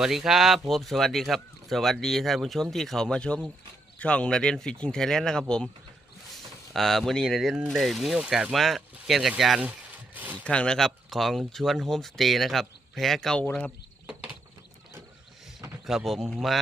วัสดีครับผมสวัสดีครับ สวัสดีท่านผู้ชมที่เขามาชมช่องนาเดนฟิชชิงไทยแลนด์นะครับผมอ่ามื่อนี้นาเดนได้มีโอกาสมาแก่นกระจานอีกครั้งนะครับ ของชวนโฮมสเตย์นะครับ แพ้เก่านะครับ ครับผมมา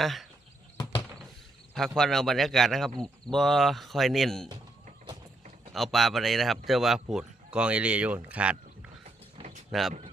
พักผ่อนเอาบรรยากาศนะครับบ่ค่อยเน้นเอาปลาไปเลยนะครับเจอว่าพูดกองเอเลียโยนขาดนะครับ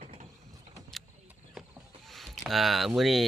อ่ามื้อนี้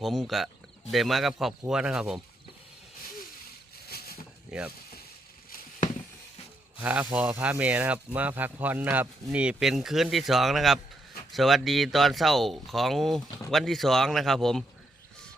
ผมก็ได้มากับครอบครัวนะครับผมนี่ครับพาพอพาเมนะครับ มาพักผ่อนนะครับ นี่เป็นคืนที่สองนะครับ สวัสดีตอนเช้าของวันที่สองนะครับผม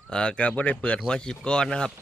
เอ่อก็บ่ได้เปิดหัวคลิปก้อนนะครับ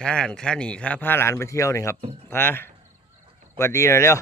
ค่าหันค่าหนีค่าพาหลานไปเที่ยวนี่ครับพาสวัสดีหน่อยเร็ว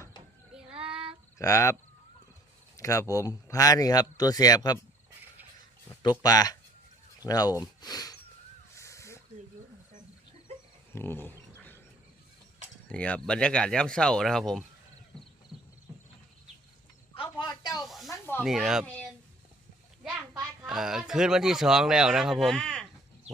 ดีครับ ครับครับผมพานี่ครับ ตัวแสบครับตกปลานะครับผมอืมนี่ครับบรรยากาศยามเศร้านะครับผม เอาพอเจ้ามันบอกนี่นะครับว่าเห็ย่างปลาขาวอ่าก็จะคืนวันที่สองแล้วนะครับ ผม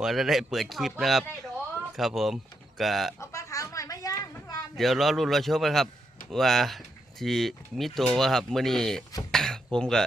ว่าจะได้เปิดคลิปนะครับไม่ได้ดอกครับผมก็เอาปลาขาวหน่อยไม่ย่างมันวานเดี๋ยวรอรุ่นรอชมนะครับ ว่า ที่มีตัวว่าครับมื่อนี้ ผมก็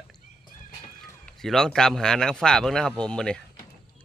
สิลองตามหานางฟ้าบ้างนะครับ ผมมื่อนี้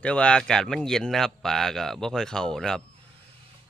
แต่ว่าอากาศมันเย็นนะครับป่าก็บ่ค่อยเข้านะครับ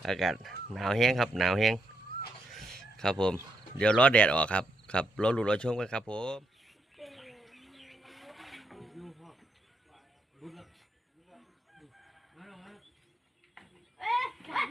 อากาศหนาวแห้งครับ หนาวแห้งครับผม เดี๋ยวรอแดดออกครับครับรอรุ่นรอชมกันครับผม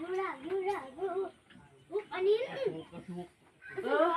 ยูรายูรายูอุ๊บอันนี้ เออ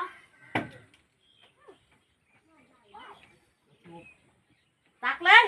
ตักเลย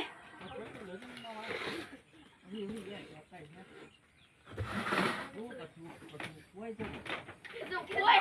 จุกกล้วย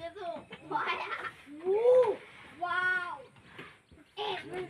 จะสุกกล้วยอะวู้ว้าวเอ็ดมัน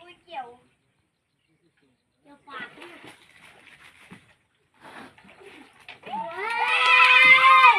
อุ้ยเกี่ยวเกี่ยวปากเนี่ยว้าว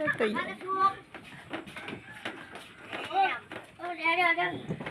มาเลยทุกเออเดี๋ยวเดี๋ยวเดี๋ยว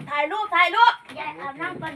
ถ่ายรูปถ่ายรูปยายอาบน้ำก่อน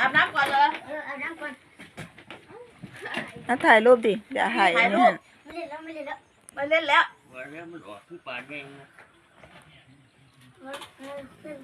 อาบน้ำก่อนเลยเอออาบน้ำก่อนอะถ่ายรูปดิเดี๋ยวถ่ายถ่ายอันรูนี้ปไม่เล่นแล้วไม่เล่นแล้วไปเล่นแล้วว่าแล้วมันออกคือป่าแดงนะเออเออเออ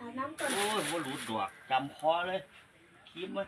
อาบน้ำก่อนโอ้ยบ่หลุดดอกจำคอเลยคิมไว้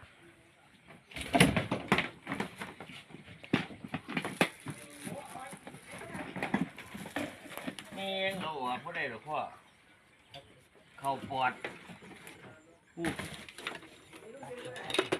แม่ งเอาออกบ่ได้หรอกพ่อเข้าปอดอู้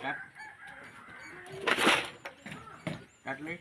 กัดกัดเลย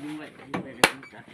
ยิงไว้ยิงไว้เดี๋ยวมันกัด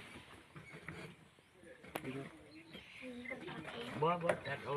บ่บ่กัดเอา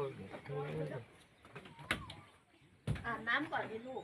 อาบน้ำก่อนดิลูก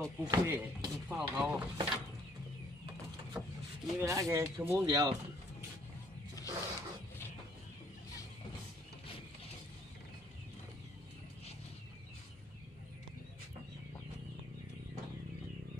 วงบุฟเฟ่ต์เฝ้าเขามีเวลาแค่ชั่วโมงเดียว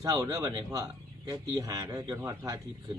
เศร้าเด้อบัดนี้พ่อแค่ตีหาเด้อจนฮอดพระอาทิตย์ขึ้น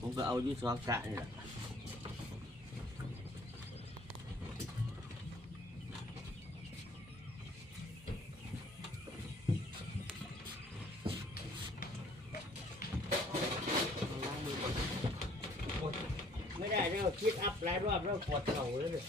ผมก็เอายู่สองกะนี่แหละ ได้แล้วคิดอัพหลายรอบแล้วปวดเข่าแล้วเนี่ย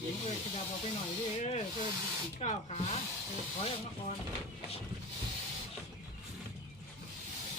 เย็ยินงเลยขยับออกไปหน่อยดิเออก็อีกก้าวขาเออถอยออกมาก่อน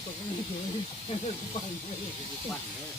ตกนี่เลยปั่นเลยปั่นเลย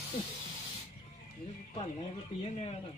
นี่ปั่นอะไรไปตีแน่น่ะตาย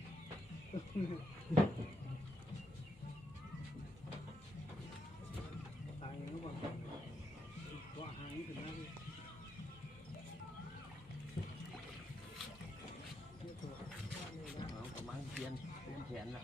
นแขนละ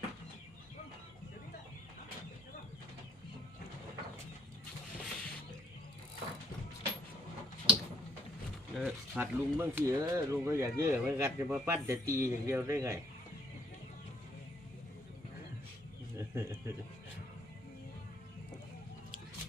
เออผัดลุงบ้างสิเออลุงก็อยากเยอะไม่กัดจะมาปั้นแต่ตีอย่างเดียวได้ไง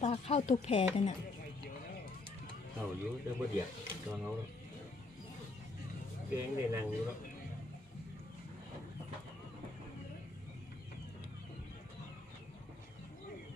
ตาเข้าตุกแพนั่นน่ะเขาอยู่เดี๋ยวบ่เดียดตัวเขาเนาะเก่งได้นั่งอยู่เนา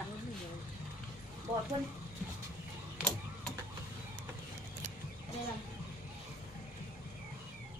อะบอกเพิ่นนี่ล่ะ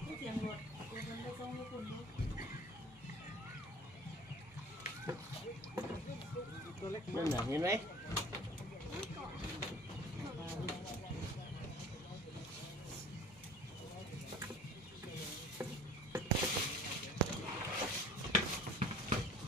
นี่เสียงรถเดี๋ยวเพิ่นไปส่งให้คุณดู ตัวเล็ก นั่นน่ะเห็นไหม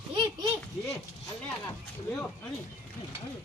พี่พี่ ดีอันแรกอะ เร็วอันนี้นี่เอาดิ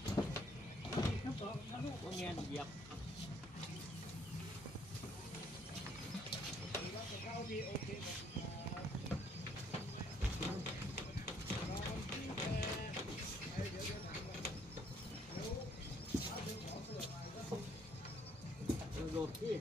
น้ำต่อน้ำต่อว่าเงี้ยเหยียบโดดที่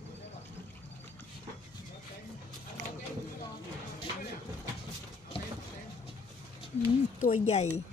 อืมตัวใหญ่โอ้ยอยากให้นั่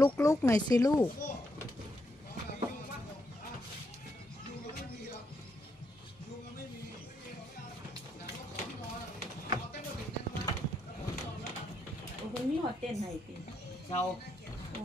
ลุกลุกหน่อยสิลูก โอ้เพิ่นมีฮอดเต้นให้ติเช้าอ๋อ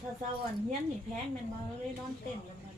ถ้าเช้าวันเฮียนนี่แพงแม่นบ่เลยนอนเต้นกันมา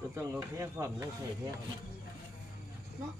ก็ต้องเอาแพ้ความแล้วใส่แพ้ครับ เนาะ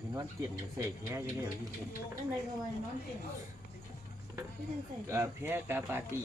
กินวันเจ็ดก็ใส่แพ้จะได้ที่ผมจังไดก็ว่านอนเต้นพี่จังใส่กาแพ้กาปาตี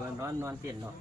ว่านอนนอนเต้นเนาะ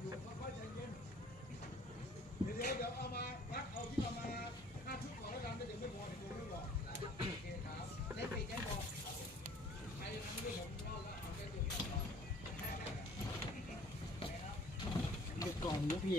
เด็กกล่องนะพี่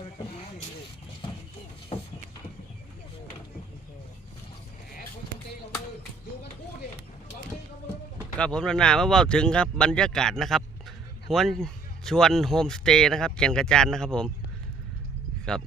ครับผมนานามาว่าถึงครับบรรยากาศนะครับหวนชวนโฮมสเตย์นะครับแก่นกระจานนะครับผมครับ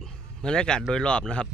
บรรยากาศโดยรอบนะครับ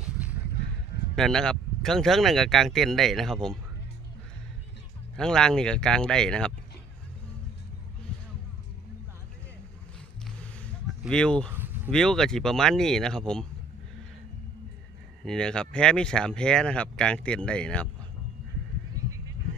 นั่นนะครับเครื่งเทิงนั่นกับกลางเต็นได้นะครับ ผมทั้งล่างนี่กับกลางได้นะครับวิว วิวก็ที่ประมาณนี้นะครับ ผมนี่นะครับแพ้มีสามแพ้นะครับ กลางเต็นท์ได้นะครับ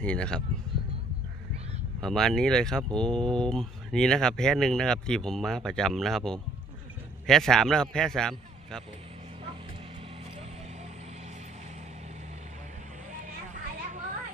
นี่นะครับ ประมาณนี้เลยครับผมนี่นะครับ แพ้หนึ่งนะครับ ที่ผมมาประจำนะครับ ผม แพ้สามนะครับ แพ้สามครับผม ตายแล้วเว้ย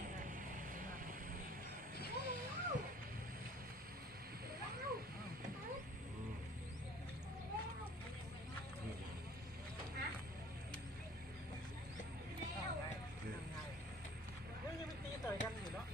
เฮ้ยยังไม่ตีต่อยกันอยู่เนาะ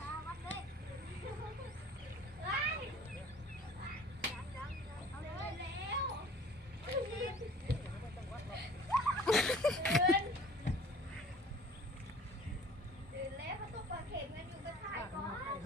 ตาวัดเลยเฮ้ยเอาเลยเร็วตื่นตื่นแล้วเขาต้องปลาเข็มกันอยู่กับถ่ายก่อน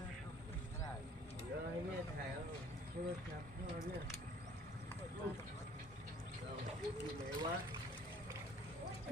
เดี๋ยวให้แม่ถ่ายเอาโทรศัพท์พ่อเนี่ยอยู่ไหนวะ นั่นไง นั่นไงพี่ ตื่นเว้ย ตื่นเว้ย โทรศัพท์เว้ยแม่เอาไปแล้ว มีแค่นี้ ขอพักก่อนวะไอ้นี่อะไรถ่ายเอาโทรศัพท์ไปถ่ายดิ แม่ใช้โทรศัพท์ใครอะโอ้ขาดเยอะไปแล้วว้ายไม่ตื่นเน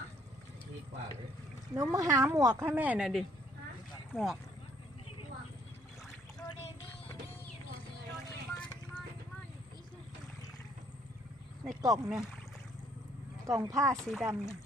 าะมีปากเลยหนูมาหาหมวกให้แม่หน่อยดิ หมวก กล่องเนี่ยกล่องผ้าสีดำเนี่ย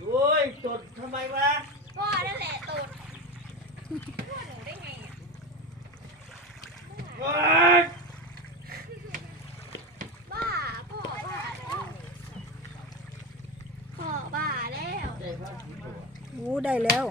โอ้ยจดทำไมวะพ่อนั่นแหละตูดพ่อหนูได้ไงอะโอ๊ยบ้าพ่อบ้าแล้วพ่อบ้าแล้วใจพักผีตัวอู้ได้แล้ว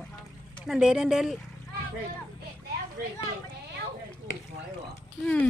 นั่นเดนั่นเดได้เอ็ดแล้วไม่ไล่มาแล้ว ได้กู้ถอยว่ะอืม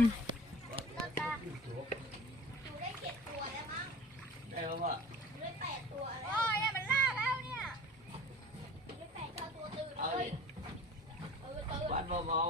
ก็ตาหนูได้เจ็ดตัวแล้วมั้ง ได้แล้วว่ะ หนูได้แปดตัวแล้วโอ้ยเนี่ยมันล่าแล้วเนี่ยหนูได้แปดเก้าตัวตื่น เอา เล ดิ ยเออตื่น วัด เบา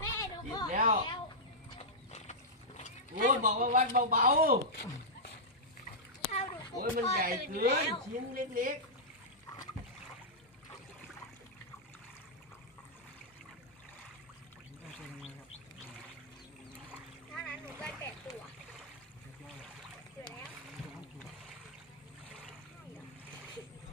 แม่หนูบอกแล้วๆโอ้ยบอกว่าวัดเบาถ้าหนูๆปลุโอ้กยมันพ่อใหญ่ตื่นเกิแล้วนชิ้นเล็กถ้านั้นหนูได้แปดตัวเจอแล้ว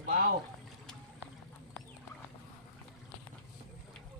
ๆ เบาๆ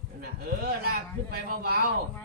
นั่นน่ะเออลากขึ้นไปเบามา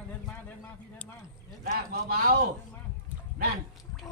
เดินมาเดินมาพี่เดินมาเดินๆลากเบามาๆนั่น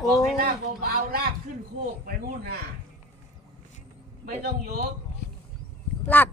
บอกให้ลากเบาๆลากขึ้นโคกไปนู่นน่ะ ไม่ต้องยก ลาก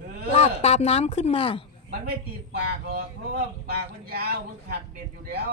เออลากตามน้ำขึ้นมา มันไม่ติดปากหรอกเพราะว่าปากมันยาวมันขัดเบ็ดอยู่แล้ว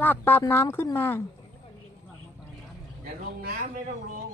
ลากตามน้ำขึ้นมา อย่าลงน้ำไม่ต้องลง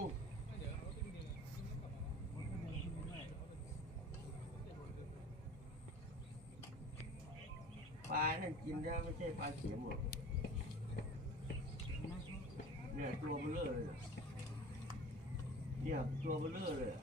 ปลา นั่นกินได้ไม่ใช่ปลาเข็มหรอกเนี่ยตัวเบลเลอเลยอะเนี่ยตัวเบลเลอเลยอะ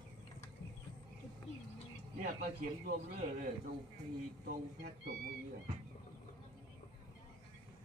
เนี่ยปลาเข็มตัวเบลเลอเลยตรงพีตรงแพ็กตกเมื่อกี้อะ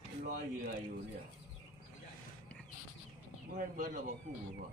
มันลอยเหยื่ออยู่เนี่ยเมื่อเบิร์ดเราบอกกุ้งหรือเปล่า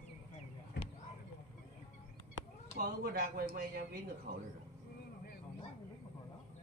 พอเขาก็ดักไว้ไม่ยังวิ่งกับเขาเลยนะ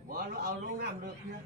บอกเราเอาลงน้ำเลือกเนี่ย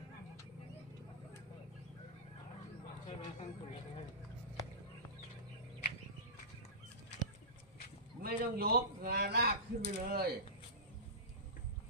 ใช่ ไม่ต้องยกงานลากขึ้นไปเลย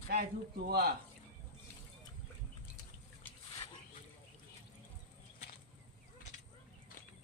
ได้ทุกตัว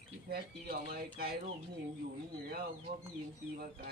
พี่แพทย์ตีออกมาไกลลูกพี่ยังอยู่นี่แล้วเพราะพี่ยังตีมาไกล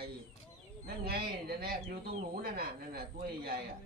นั่นไงนั่นแหละอยู่ตรงหนูนั่นน่ะนั่นน่ะตัวใหญ่อะ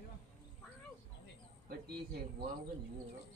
ไปตีใส่หัวมันก็หนีแล้ว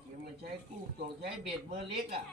เข็มมันใช้กุ้งตกใช้เบ็ดเบอร์เล็กอะ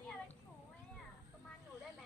เนี่ยเป็นหนูเนี่ยประมาณหนูได้ไหม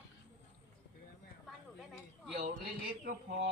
ประมาณหนูได้ไหมเกี่ยวเล็กๆก็พอ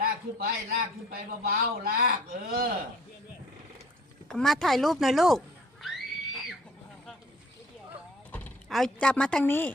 ลากขึ้นไป ลากขึ้นไปเบาๆ ลาก เออเอามาถ่ายรูปหน่อยลูก เอาจับมาทางนี้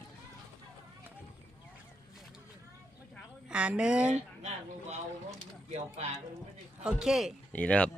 อ่าหนึ่งลากเบาๆเพราะเกี่ยวปากมันไม่ได้โอเค นี่นะครับ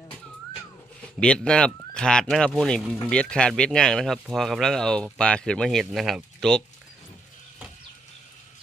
เบ็ดนะครับขาดนะครับพวกนี้เบ็ดขาดเบ็ดง่างนะครับ พอกำลังเอาปลาขึ้นมาเห็ดนะครับตก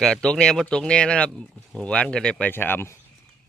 ก็ตกแน่บ่ตกแน่นะครับเมื่อวานก็ได้ไปชะอ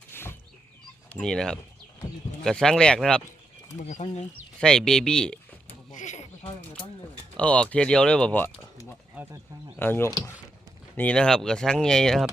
ำนี่นะครับกระสังแรกนะครับมันกระทั่งยังใส่เบบี้บอกกระทั่งกระทั่งเลยเอาออกเทียเดียวเลยบ่พอบอกเอาแต่ทั้งเอายกนี่นะครับกระสังใหญ่นะครับ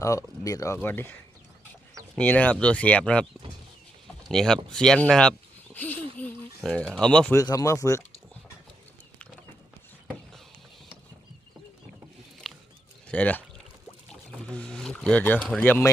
เอาเบียดออกก่อนดินี่นะครับตัวเสียบนะครับ นี่ครับเสียนนะครับ เออเอามาฝึกครับมาฝึกเสร็จแล้วเดี๋ยวเดี๋ยวเรียมไหม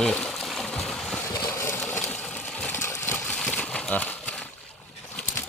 นี่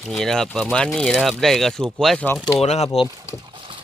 นี่นะครับประมาณนี้นะครับ ได้กระสูบควายสองตัวนะครับผม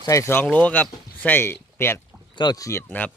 ใส่สองโลครับใส่แปดเก้าขีดนะครับ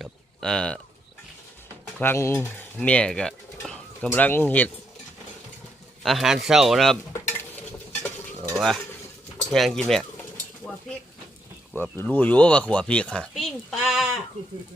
ครับเอ่อฟังแม่ก็กำลังเห็ด อาหารเช้านะครับเอาว่าแค่งกินแม่หัวพริกขวบรู้อยู่ว่าขวบพริกค่ะ ปิ้งปลา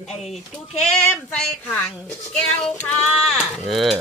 ไอ้ตู้เค็มใส่ขังแก้วค่ะเออ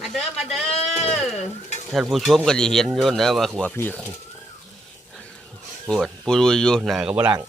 มาเด้อมาเด้อท่านผู้ชมก็จะเห็นอยู่นะว่าขวบพริกปวดปูดูอยู่หน้าก็บลัง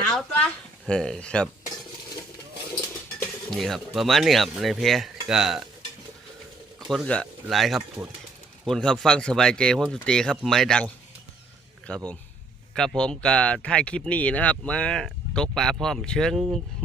หนาวตัวเออครับ นี่ครับประมาณนี้ครับในเพก็ คนก็หลายครับคุณคุณครับฟังสบายใจห้องสุตีครับ ไม้ดัง ครับผม ครับผมก็ถ่ายคลิปนี้นะครับ มาตกปลาพร้อม เชิง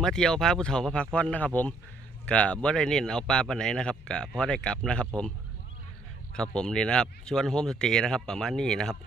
มาเที่ยวพาผู้เฒ่ามาพักผ่อนนะครับผมก็บ่ได้เน้นเอาปลาไปไหนนะครับก็พอได้กลับนะครับ ผม ครับผมนี่นะครับ ชวนโฮมสเตย์นะครับ ประมาณนี้นะครับ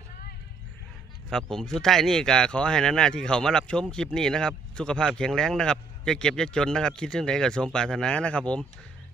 ครับผมสุดท้ายนี่ก็ขอให้นาหน้าที่เขามารับชมคลิปนี้นะครับ สุขภาพแข็งแรงนะครับอย่าเก็บอย่าจนนะครับ คิดถึงใดก็สมปรารถนานะครับ ผม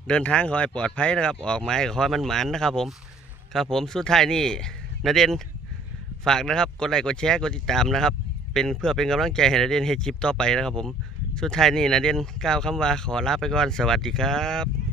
เดินทางขอให้ปลอดภัยนะครับ ออกไม้ก็ขอให้มันหมันนะครับ ผม ครับผมสุดท้ายนี่นาเดนฝากนะครับ กดไลค์กดแชร์กดติดตามนะครับ เป็นเพื่อเป็นกำลังใจให้นาเด่นให้คลิปต่อไปนะครับ ผม สุดท้ายนี่นาเดนกล่าวคำว่าขอลาไปก่อนสวัสดีครับ